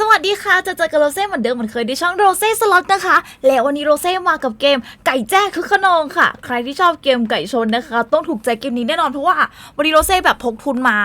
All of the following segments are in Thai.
สวัสดีค่ะ จะเจอกับโรเซ่เหมือนเดิมเหมือนเคยในช่องโรเซ่สล็อตนะคะ แล้ววันนี้โรเซ่มากับเกมไก่แจ้คือขนองค่ะ ใครที่ชอบเกมไก่ชนนะคะ ต้องถูกใจเกมนี้แน่นอนเพราะว่าวันนี้โรเซ่แบบพกทุนมา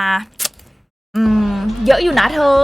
อืม เยอะอยู่นะเธอ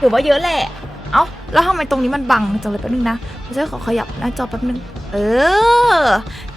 ถือว่าเยอะแหละ เอ้า แล้วทำไมตรงนี้มันบังจังเลยแป๊บนึงนะโรเซ่ขอขยับหน้าจอแป๊บนึง เออ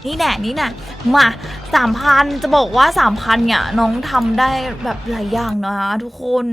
นี่แน่นี่แน่มาสามพันจะบอกว่าสามพันเนี่ยน้องทำได้แบบหลายอย่างนะทุกคน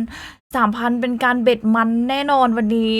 สามพันเป็นการเบ็ดมันแน่นอนวันนี้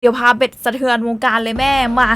เดี๋ยวพาเบ็ดสะเทือนวงการเลยแม่มา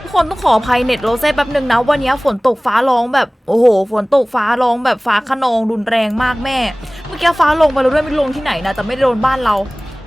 ทุกคนต้องขออภัยเน็ตโรเซ่แป๊บหนึ่งนะ วันนี้ฝนตกฟ้าร้องแบบโอ้โห ฝนตกฟ้าร้องแบบฟ้าขนองรุนแรงมากแม่ เมื่อกี้ฟ้าลงไปแล้วด้วยไม่ลงที่ไหนนะแต่ไม่ได้โดนบ้านเรา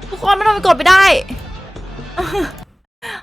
ทุกคนไม่ต้องไปกดไปได้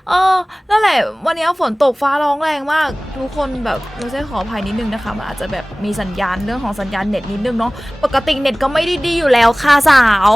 เออนั่นแหละ วันนี้ฝนตกฟ้าร้องแรงมาก ทุกคนแบบเราจะขออภัยนิดนึงนะคะ มันอาจจะแบบมีสัญญาณเรื่องของสัญญาณเน็ตนิดนึงเนาะ ปกติเน็ตก็ไม่ได้ดีอยู่แล้วค่ะสาว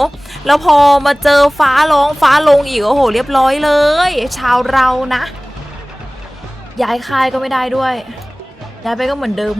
แล้วพอมาเจอฟ้าร้องฟ้าลงอีกโอ้โห เรียบร้อยเลย ชาวเรานะ ย้ายค่ายก็ไม่ได้ด้วย ย้ายไปก็เหมือนเดิม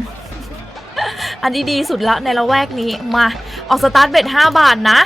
อันนี้ดีสุดละในละแวกนี้ มา ออกสตาร์ทเบ็ด5บาทนะ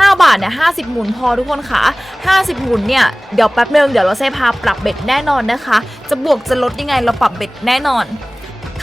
5 บาทเนี่ย50 หมุนพอทุกคนค่ะ 50 หมุนเนี่ย เดี๋ยวแป๊บนึงเดี๋ยวเราเซพาปรับเบ็ดแน่นอนนะคะ จะบวกจะลดยังไงเราปรับเบ็ดแน่นอน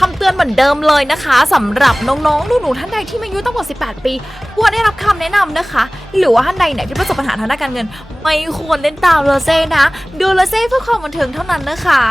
คำเตือนเหมือนเดิมเลยนะคะสำหรับน้องๆหนูๆท่านใดที่มีอายุต่ำกว่า 18 ปีควรได้รับคำแนะนำนะคะ หรือว่าท่านใดไหนที่ประสบปัญหาทางด้านการเงิน ไม่ควรเล่นตามเลเซ่นะดูเลเซ่เพื่อความบันเทิงเท่านั้นนะคะ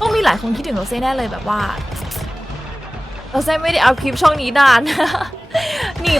ต้องมีหลายคนคิดถึงโรเซ่แน่เลยแบบว่าโรเซ่ไม่ได้อัพคลิปช่องนี้นาน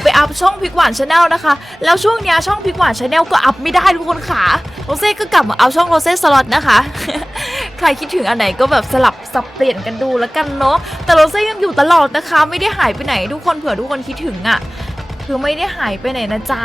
ไปอัพช่องพิกหวานชาแนลนะคะ แล้วช่วงเนี้ยช่องพิกหวานชาแนลก็อัพไม่ได้ทุกคนค่ะโรเซ่ก็กลับมาเอาช่องโรเซ่สล็อตนะคะ ใครคิดถึงอันไหนก็แบบสลับสับเปลี่ยนกันดูแล้วกันเนาะแต่โรเซ่ยังอยู่ตลอดนะคะ ไม่ได้หายไปไหนทุกคนเผื่อทุกคนคิดถึงอะ่ะคือไม่ได้หายไปไหนนะจ๊ะ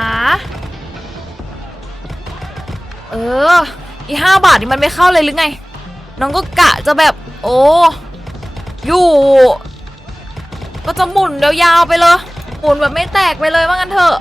เออ อีห้าบาทนี่มันไม่เข้าเลยหรือไง น้องก็กะจะแบบ โอ้ อยู่ ก็จะหมุนยาวๆไปเลย หมุนแบบไม่แตกไปเลยว่างั้นเถอะ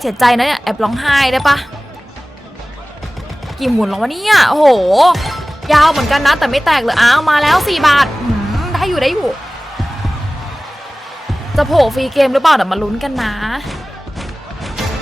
เสียใจนะเนี่ยแอบร้องไห้ได้ปะกี่หมุนแล้ววะเนี่ยโอ้โห ยาวเหมือนกันนะ แต่ไม่แตกเลยอ้าวมาแล้ว 4 บาทได้อยู่ได้อยู่ จะโผล่ฟรีเกมหรือเปล่าเดี๋ยวมาลุ้นกันนะ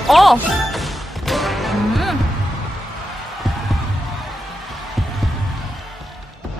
โอ้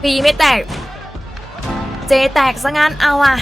ฟรีไม่แตก เจแตกซะงั้นเอาอะ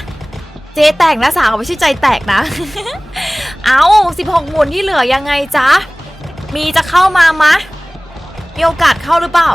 เจแตกนะสาวไม่ใช่ใจแตกนะ เอา16 หมุนที่เหลือยังไงจ๊ะ มีจะเข้ามามะ มีโอกาสเข้าหรือเปล่า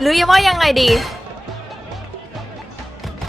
หรือยังว่ายังไงดี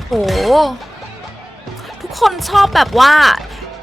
โหทุกคนชอบแบบว่า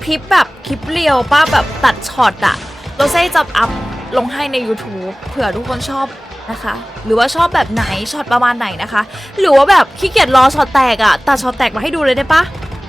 คลิปแบบคลิปเรียวป้าแบบตัดช็อตอะโรเซ่จะอัพลงให้ใน YouTube เผื่อทุกคนชอบนะคะ หรือว่าชอบแบบไหนช็อตประมาณไหนนะคะ หรือว่าแบบขี้เกียจรอช็อตแตกอะตัดช็อตแตกมาให้ดูเลยได้ปะ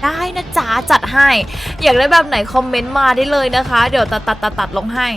ได้นะจ๊ะจัดให้ อยากได้แบบไหนคอมเมนต์มาได้เลยนะคะ เดี๋ยวตัดตัดตัดตัดลงให้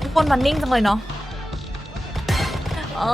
ทุกคนมันนิ่งจังเลยเนาะโอ้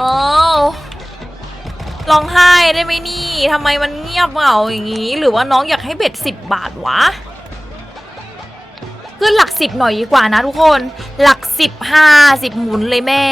ร้องไห้ได้ไหมนี่ทำไมมันเงียบเหงาอย่างนี้ หรือว่าน้องอยากให้เบ็ดสิบบาทวะขึ้นหลักสิบหน่อยดีกว่านะทุกคน หลักสิบห้าสิบหมุนเลยแม่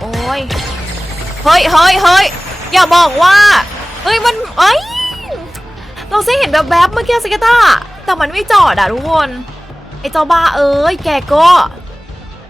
โอ้ย เฮ้ยเฮ้ยเฮ้ยอย่าบอกว่าเฮ้ยมันเอ้ยเราเซ่เห็นแบบแบบๆเมื่อกี้สเกตตาแต่มันไม่จอดอะทุกคนไอ้เจ้าบ้าเอ้ยแกก็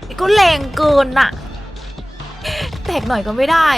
แกก็แรงเกินน่ะ แตกหน่อยก็ไม่ได้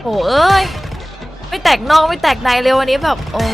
โอ้เอ้ยไม่แตกนอกไม่แตกในเลยวันนี้แบบโอ้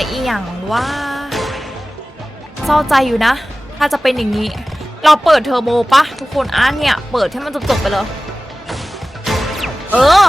ยอีหยังว่าเศร้าใจอยู่นะ ถ้าจะเป็นอย่างนี้ เราเปิดเทอร์โบปะทุกคนอะเนี่ย เปิดให้มันจบๆไปเลย เออ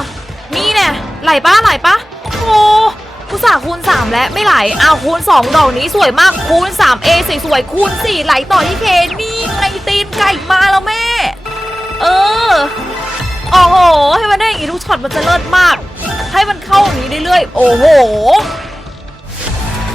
นี่แน่ไหลปะไหลปะโอ้กูสาห์คูณ 3 แล้วไม่ไหลอ้าวคูณ 2 ดอกนี้สวยมากคูณ 3A สวยคูณ 4 ไหลต่อที่เคนี่ไงตีนไก่มาแล้วแม่ เออโอ้โห ให้มันได้อย่างนี้ทุกช็อตมันจะเลิศมาก ให้มันเข้าอย่างนี้เรื่อยๆโอ้โห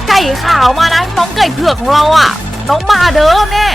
ไก่ขาวมานะน้องไก่เผือกของเราอะ น้องมาเด้อแม่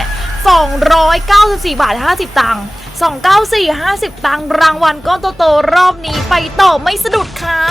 294 บาท 50 ตังค์ 294 50 ตังค์รางวัลก้อนโตๆรอบนี้ไปต่อไม่สะดุดค่ะ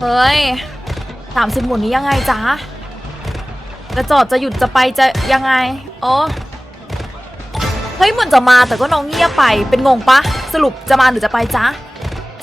เฮ้ย 30 หมุนนี้ยังไงจ๊ะ จะจอดจะหยุดจะไปจะยังไง โอ้เฮ้ยเหมือนจะมาแต่ก็น้องเงียบไปเป็นงงปะสรุปจะมาหรือจะไปจ๊ะ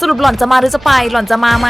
สรุปหล่อนจะมาหรือจะไปหล่อนจะมาไหม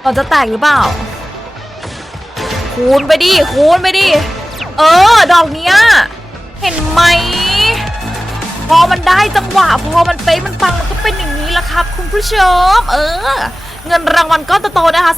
หล่อนจะแตกหรือเปล่า คูณไปดิคูณไปดิเออ ดอกเนี้ย เห็นไหม พอมันได้จังหวะ พอมันเป๊ะมันปังมันก็เป็นอย่างนี้ละครับ คุณผู้ชม เออ เงินรางวัลก้อนโตๆนะคะ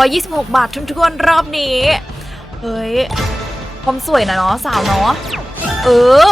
326 บาททุนๆรอบนี้เฮ้ยความสวยนะเนาะสาวเนาะเออ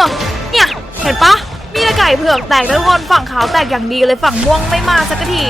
เนี่ยเห็นปะมีต่ไก่เผือกแตกแล้วทุกคนฝั่งขาวแตกอย่างดีเลยฝั่งม่วงไม่มาสักที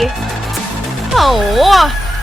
โอ้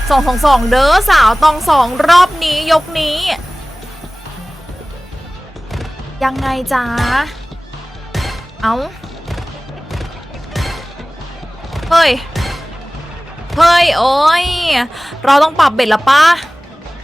สองสองสองเด้อสาวตองสองรอบนี้ยกนี้ ยังไงจ๊ะ เอาเฮ้ย เฮ้ย โอ้ย เราต้องปรับเบ็ดละปะ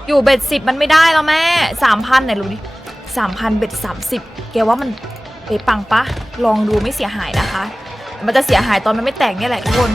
อยู่เบ็ดสิบมันไม่ได้แล้วแม่สามพันไหนรู้ดิสามพันเบ็ดสามสิบแกว่ามันเปปังปะลองดูไม่เสียหายนะคะ มันจะเสียหายตอนมันไม่แตกเนี่ยแหละทุกคน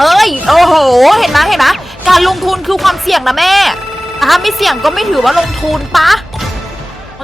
เอ้ย โอ้โห เห็นไหมเห็นไหมการลงทุนคือความเสี่ยงนะแม่แต่ถ้าไม่เสี่ยงก็ไม่ถือว่าลงทุนปะ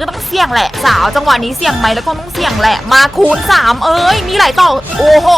มันก็ต้องเสี่ยงแหละ สาวจังหวะนี้เสี่ยงไหมแล้วก็ต้องเสี่ยงแหละ มาคูณสามเอ้ย มีหลายต่อ โอ้โห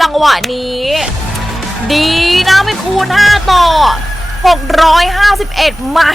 จังหวะนี้ ดีนะไม่คูณห้าต่อหกร้อยห้าสิบเอ็ดมา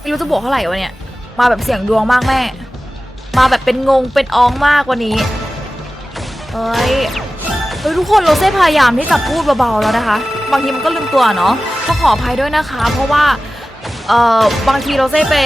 ไม่รู้จะบวกเท่าไหร่วะเนี่ย มาแบบเสี่ยงดวงมากแม่ มาแบบเป็นงงเป็นอองมากกว่านี้ เอ้ยเฮ้ยทุกคนโรเซ่พยายามที่จะพูดเบาๆแล้วนะคะ บางทีมันก็ลืมตัวเนาะก็ขออภัยด้วยนะคะ เพราะว่า เอ่อบางทีเราเซ่ไป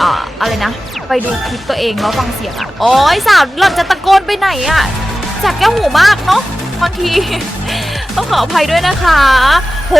อ่าอะไรนะ ไปดูคลิปตัวเองแล้วฟังเสียงอะโอ้ยสาวหล่อนจะตะโกนไปไหนอะจับแก้วหูมากเนาะบางที ต้องขออภัยด้วยนะคะ โห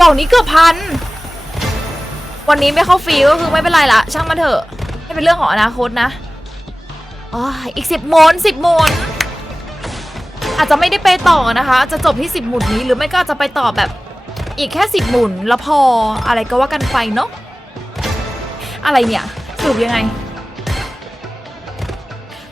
ดอกนี้เกือบพัน วันนี้ไม่เข้าฟรีก็คือไม่เป็นไรละช่างมันเถอะให้เป็นเรื่องของอนาคตนะอ๋ออีกสิบโมนสิบโมนอาจจะไม่ได้ไปต่อนะคะ จะจบที่สิบหมุนนี้หรือไม่ก็จะไปต่อแบบ อีกแค่สิบหมุนแล้วพออะไรก็ว่ากันไปเนาะอะไรเนี่ยสรุปยังไง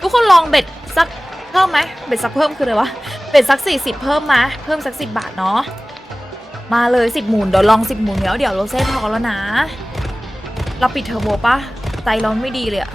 ทุกคนลองเบ็ดสักเพิ่มไหมเบ็ดสักเพิ่มคืออะไรวะเบ็ดสักสี่สิบเพิ่มมาเพิ่มสักสิบบาทเนาะมาเลยสิบหมุนเดี๋ยวลองสิบหมุนเดี๋ยวเดี๋ยวโรเซ่พอแล้วนะ เราปิดเทอร์โบปะใจเราไม่ดีเลยอะ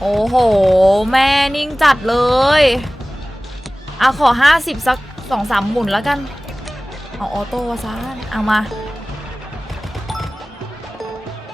โอ้โห แม่นิ่งจัดเลยอะขอห้าสิบสักสองสามหมุนแล้วกัน เอาออโต้ซะเอามา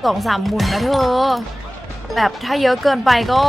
สองสามหมุนนะเธอ แบบถ้าเยอะเกินไปก็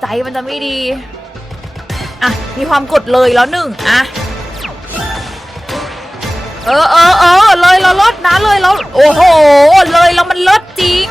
ใจมันจะไม่ดี อะ มีความกดเลยแล้วหนึ่งอะ เออเออเออเลยเราลดนะเลยแล้วโอ้โห เลยแล้วมันลดจริง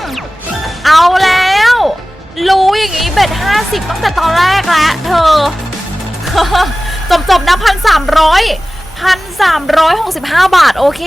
เอาแล้ว รู้อย่างนี้เบ็ดห้าสิบตั้งแต่ตอนแรกแล้วเธอ จบจบนะพันสามร้อย พันสามร้อยหกสิบห้าบาท โอเค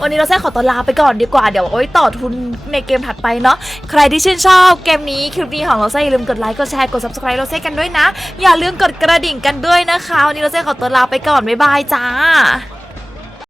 วันนี้เราแซ่ขอตัวลาไปก่อนดีกว่า เดี๋ยวเอาไว้ต่อทุนในเกมถัดไปเนาะ ใครที่ชื่นชอบเกมนี้คลิปนี้ของเราเซ่อย่าลืมกดไลค์ กดแชร์ กด subscribe เราเซ่กันด้วยนะ อย่าลืมกดกระดิ่งกันด้วยนะคะ วันนี้เราเซ่ขอตัวลาไปก่อน บ๊ายบายจ้า